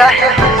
काहे हो।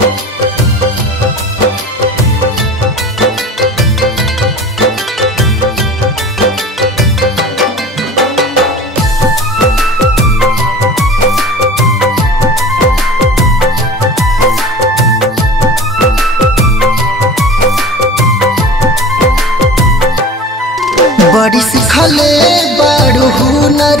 बड़ी सिखले बड़ू हुनर,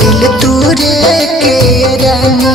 दिल तूरे के रानी।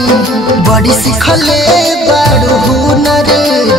बड़ी सिखले बड़ू हुनर,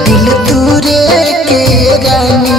दिल तूरे के रानी।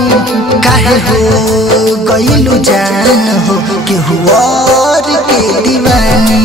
काहे हो गइलु जान हो, केहू और के दीवानी।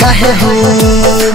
काहे हो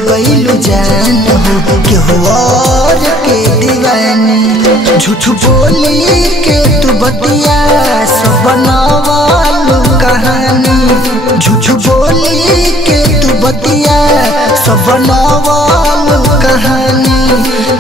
गइलु जान हो, केहू और के दीवानी। झूठ बोली के तू बतिया, सब बतिया सब बनवालू कहानी।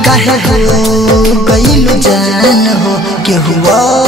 कहे हो गई जान हो केहू और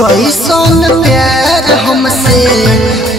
कैसन प्यार हमसे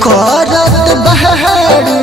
करत बहारू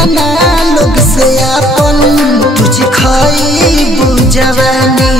बोल लोग से अपन तुझ खाई जवानी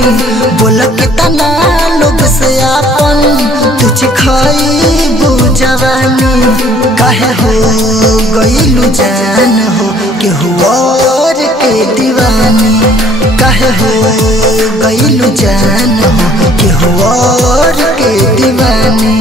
बोल के तना लोग से अपन तुझ खाई जवानी काहे हो गइलु जान हो केहू और के दीवानी। काहे हो गइलु जान हो केहू और के दीवानी।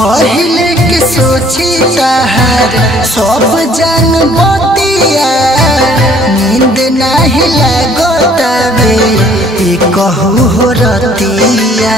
पहले के सोची तहार सब जन बतिया नींद नहीं लगतावे तबे कहू हो रतिया।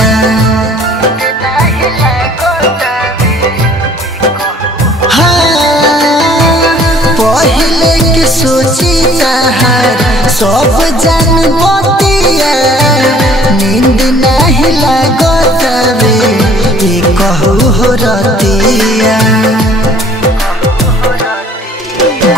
रतिया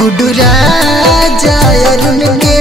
गुडू राजा के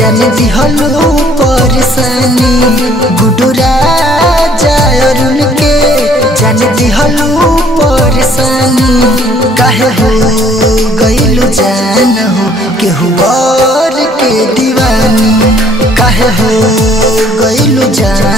जन दिहलो परेशानी गुडुरा राजा के जन दिहलो परेशानी कहे हो गईलू जान हो केहू और के दीवानी। कहे हो गईलू जान